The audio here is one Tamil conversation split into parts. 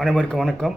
அனைவருக்கும் வணக்கம்.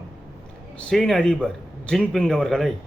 சீன அதிபர் ஜின்பிங் அவர்களை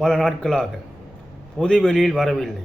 பல நாட்களாக பொது வெளியில் வரவில்லை.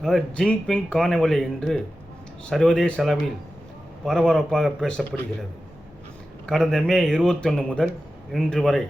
அதாவது ஜின்பிங் காணவில்லை என்று சர்வதேச அளவில் பரபரப்பாக பேசப்படுகிறது. கடந்த மே இருபத்தொன்று முதல் இன்று வரை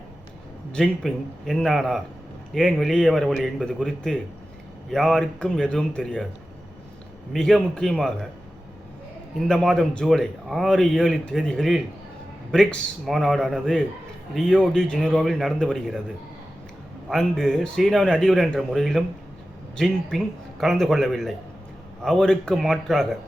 ஜின்பிங் என்னானார் ஏன் வெளியே வரவில்லை என்பது குறித்து யாருக்கும் எதுவும் தெரியாது. மிக முக்கியமாக இந்த மாதம் ஜூலை ஆறு ஏழு தேதிகளில் பிரிக்ஸ் மாநாடானது ரியோ டி ஜெனிரோவில் நடந்து வருகிறது. அங்கு சீனாவின் அதிபர் என்ற முறையிலும் ஜின்பிங் கலந்து கொள்ளவில்லை. அவருக்கு மாற்றாக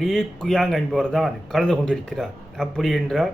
லீ குயாங் என்பவர் தான் கலந்து கொண்டிருக்கிறார். அப்படி என்றால்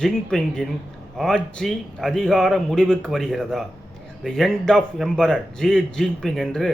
ஜின்பிங்கின் ஆட்சி அதிகார முடிவுக்கு வருகிறதா? The end of emperor Xi Jinping என்று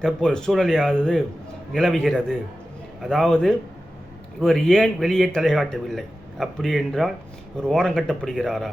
தற்போது சூழ்நிலையானது நிலவுகிறது. அதாவது இவர் ஏன் வெளியே தலைகாட்டவில்லை? அப்படி என்றால் ஒரு ஓரம் கட்டப்படுகிறாரா?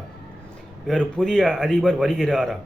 வேறு புதிய அதிபர் வருகிறாரா?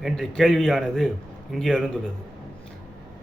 என்ற கேள்வியானது இங்கே எழுந்துள்ளது.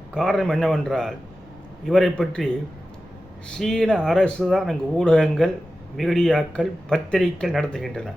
காரணம் என்னவென்றால் இவரை பற்றி சீன அரசு தான் அங்கு ஊடகங்கள் மீடியாக்கள் பத்திரிகைகள் நடத்துகின்றன.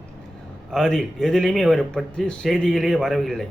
அதில் எதிலுமே இவரை பற்றி செய்திகளே வரவில்லை.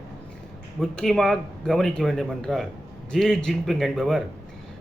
முக்கியமாக கவனிக்க வேண்டுமென்றால் ஜி ஜின்பிங் என்பவர்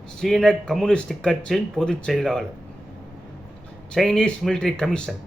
சீன கம்யூனிஸ்ட் கட்சியின் பொதுச் செயலாளர். Chinese military commission.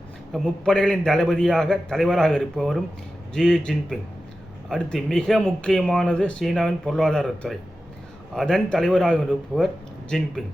முப்படைகளின் தளபதியாக தலைவராக இருப்பவரும் ஜி ஜின்பிங். அடுத்து மிக முக்கியமானது சீனாவின் பொருளாதாரத்துறை அதன் தலைவராக இருப்பவர் ஜின்பிங்.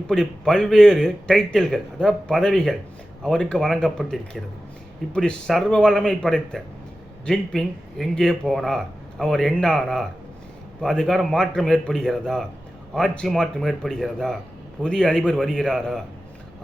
இப்படி பல்வேறு டைட்டில்கள் அதாவது பதவிகள் அவருக்கு வழங்கப்பட்டிருக்கிறது. இப்படி சர்வ வளமை படைத்த ஜின்பிங் எங்கே போனார்? அவர் என்ன ஆனார் இப்போ அதுக்கான மாற்றம் ஏற்படுகிறதா? ஆட்சி மாற்றம் ஏற்படுகிறதா? புதிய அதிபர் வருகிறாரா?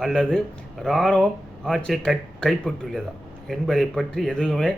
அல்லது இராணுவம் ஆட்சியை கை கைப்பற்றுள்ளதா என்பதை பற்றி எதுவுமே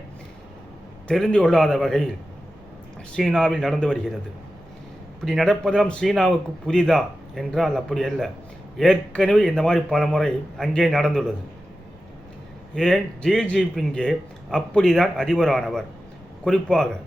தெரிந்து கொள்ளாத வகையில் சீனாவில் நடந்து வருகிறது. இப்படி நடப்பதெல்லாம் சீனாவுக்கு புதிதா என்றால் அப்படி அல்ல. ஏற்கனவே இந்த மாதிரி பல முறை அங்கே நடந்துள்ளது. ஏன்? ஜி ஜின்பிங்கே அப்படிதான் அதிபரானவர். குறிப்பாக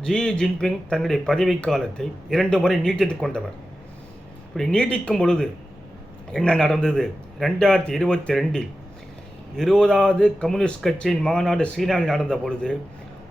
ஜி ஜின்பிங் தன்னுடைய பதவிக்காலத்தை இரண்டு முறை நீட்டித்துக் கொண்டவர். இப்படி நீட்டிக்கும் பொழுது என்ன நடந்தது? ரெண்டாயிரத்தி இருபத்தி ரெண்டில் இருபதாவது கம்யூனிஸ்ட் கட்சியின் மாநாடு சீனாவில் நடந்த பொழுது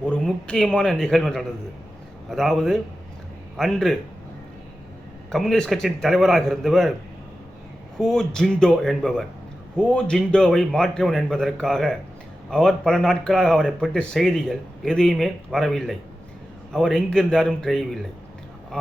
ஒரு முக்கியமான நிகழ்வு நடந்தது. அதாவது அன்று கம்யூனிஸ்ட் கட்சியின் தலைவராக இருந்தவர் ஹூ ஜிண்டோ என்பவர். ஹூ ஜிண்டோவை மாற்றவன் என்பதற்காக அவர் பல நாட்களாக அவரை பற்றி செய்திகள் எதுவுமே வரவில்லை. அவர் எங்கிருந்தாலும் தெரியவில்லை.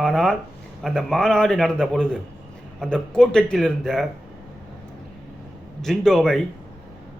ஆனால் அந்த மாநாடு நடந்த பொழுது அந்த கூட்டத்தில் இருந்த ஜிண்டோவை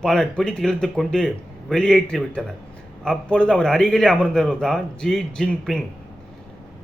பலர் பிடித்து இழுத்து கொண்டு வெளியேற்றிவிட்டனர் அப்பொழுது அவர் அருகிலே அமர்ந்தவர் தான் ஜி ஜின்பிங்.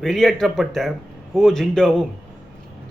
வெளியேற்றப்பட்ட ஹூ ஜிண்டோவும்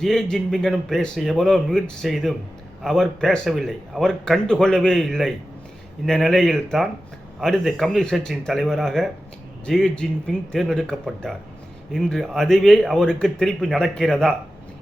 ஜி ஜின்பிங்கனும் பேச எவ்வளோ முயற்சி செய்தும் அவர் பேசவில்லை. அவர் கண்டுகொள்ளவே இல்லை. இந்த நிலையில்தான் அடுத்த கம்யூனிஸ்ட் கட்சியின் தலைவராக ஜி ஜின்பிங் தேர்ந்தெடுக்கப்பட்டார். இன்று அதுவே அவருக்கு திருப்பி நடக்கிறதா?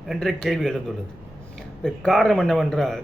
என்ற கேள்வி எழுந்துள்ளது. காரணம் என்னவென்றால்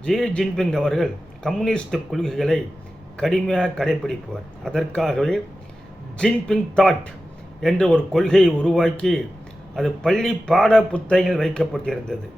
ஜி ஜின்பிங் அவர்கள் கம்யூனிஸ்ட் கொள்கைகளை கடுமையாக கடைபிடிப்பவர் அதற்காகவே ஜின்பிங் தாட் என்ற ஒரு கொள்கையை உருவாக்கி அது பள்ளி பாட புத்தகங்கள் வைக்கப்பட்டிருந்தது.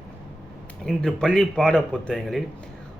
இன்று பள்ளி பாட புத்தகங்களில்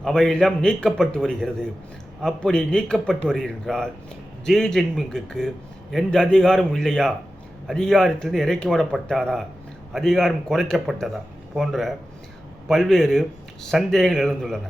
அவையெல்லாம் நீக்கப்பட்டு வருகிறது. அப்படி நீக்கப்பட்டு வருகின்றால் ஜி ஜின்பிங்குக்கு எந்த அதிகாரமும் இல்லையா? அதிகாரத்திலிருந்து இறக்கிவிடப்பட்டாரா அதிகாரம் குறைக்கப்பட்டதா போன்ற பல்வேறு சந்தேகங்கள் எழுந்துள்ளன.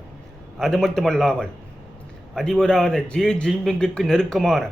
அது மட்டுமல்லாமல் அதிபரான ஜி ஜின்பிங்குக்கு நெருக்கமான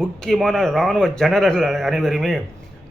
முக்கியமான இராணுவ ஜெனரல்கள் அனைவருமே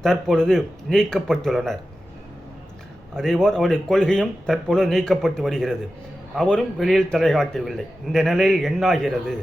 தற்பொழுது நீக்கப்பட்டுள்ளனர். அதேபோல் அவருடைய கொள்கையும் தற்பொழுது நீக்கப்பட்டு வருகிறது. அவரும் வெளியில் தலைகாட்டவில்லை இந்த நிலையில் என்னாகிறது?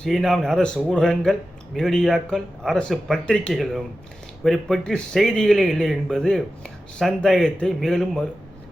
சீனாவின் அரசு ஊடகங்கள் மீடியாக்கள் அரசு பத்திரிகைகளும் இவரை பற்றி செய்திகளே இல்லை என்பது சந்தேகத்தை மேலும்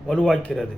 வலுவாக்கிறது.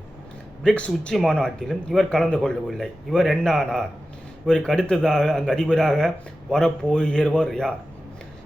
பிரிக்ஸ் உச்சி மாநாட்டிலும் இவர் கலந்து கொள்ளவில்லை. இவர் என்ன ஆனார்? இவருக்கு அடுத்ததாக அங்கு அதிபராக வரப்போகிறவர் யார்?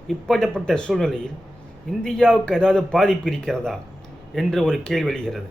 இப்படிப்பட்ட சூழ்நிலையில் இந்தியாவுக்கு ஏதாவது பாதிப்பு இருக்கிறதா என்று ஒரு கேள்வி எழுகிறது.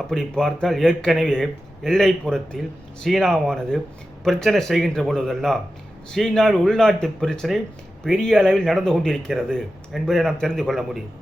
அப்படி பார்த்தால் ஏற்கனவே எல்லைப்புறத்தில் சீனாவானது பிரச்சனை செய்கின்ற பொழுதெல்லாம் சீனாவில் உள்நாட்டு பிரச்சனை பெரிய அளவில் நடந்து கொண்டிருக்கிறது என்பதை நாம் தெரிந்து கொள்ள முடியும்.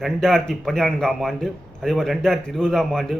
ரெண்டாயிரத்தி பதினான்காம் ஆண்டு அதேபோல் ரெண்டாயிரத்தி இருபதாம் ஆண்டு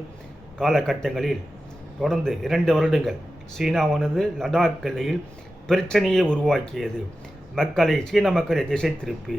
காலகட்டங்களில் தொடர்ந்து இரண்டு வருடங்கள் சீனாவானது லடாக் எல்லையில் பிரச்சனையை உருவாக்கியது. மக்களை சீன மக்களை திசை திருப்பி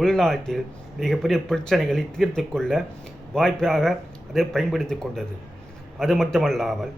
உள்நாட்டில் மிகப்பெரிய பிரச்சனைகளை தீர்த்து கொள்ள வாய்ப்பாக அதை பயன்படுத்தி கொண்டது. அது மட்டுமல்லாமல்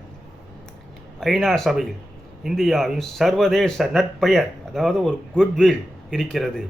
ஐநா சபையில் இந்தியாவின் சர்வதேச நட்பெயர் அதாவது ஒரு குட்வில் இருக்கிறது.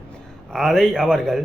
அதை அவர்கள்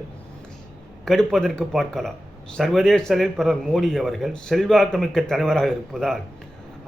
கெடுப்பதற்கு பார்க்கலாம். சர்வதேச அளவில் பிரதமர் மோடி அவர்கள் செல்வாக்குமிக்க தலைவராக இருப்பதால்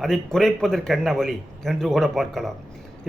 அதை குறைப்பதற்கு என்ன வழி என்று கூட பார்க்கலாம்.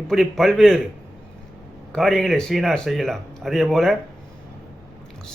இப்படி பல்வேறு காரியங்களை சீனா செய்யலாம். அதே போல்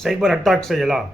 சைபர் அட்டாக் செய்யலாம்.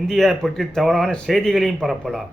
இந்தியா பற்றி தவறான செய்திகளையும் பரப்பலாம்.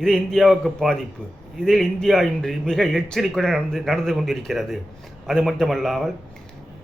இது இந்தியாவுக்கு பாதிப்பு. இதில் இந்தியா இன்று மிக எச்சரிக்கையுடன் நடந்து நடந்து கொண்டிருக்கிறது. அது மட்டுமல்லாமல்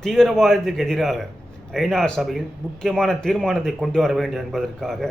தீவிரவாதத்துக்கு எதிராக ஐநா சபையில் முக்கியமான தீர்மானத்தை கொண்டு வர வேண்டும் என்பதற்காக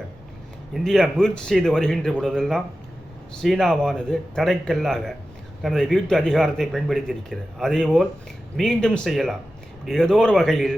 இந்தியா முயற்சி செய்து வருகின்ற பொழுதெல்லாம் சீனாவானது தடைக்கல்லாக தனது வீட்டு அதிகாரத்தை பயன்படுத்தியிருக்கிறது. அதேபோல் மீண்டும் செய்யலாம். இப்படி ஏதோ ஒரு வகையில்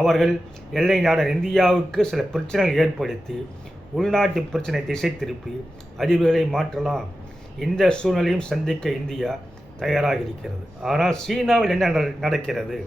அவர்கள் எல்லை நாடன் இந்தியாவுக்கு சில பிரச்சனைகள் ஏற்படுத்தி உள்நாட்டு பிரச்சனை திசை திருப்பி அதிர்வுகளை மாற்றலாம். இந்த சூழ்நிலையும் சந்திக்க இந்தியா தயாராக இருக்கிறது ஆனால் சீனாவில் என்ன நட- நடக்கிறது?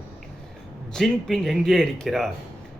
ஜின்பிங் எங்கே இருக்கிறார்?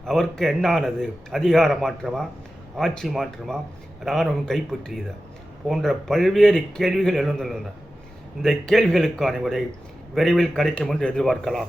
அவருக்கு என்னானது? அதிகார மாற்றமா? ஆட்சி மாற்றமா? இராணுவம் கைப்பற்றியதா? போன்ற பல்வேறு கேள்விகள் எழுந்துள்ளன. இந்த கேள்விகளுக்கான விடை விரைவில் கிடைக்கும் என்று எதிர்பார்க்கலாம்.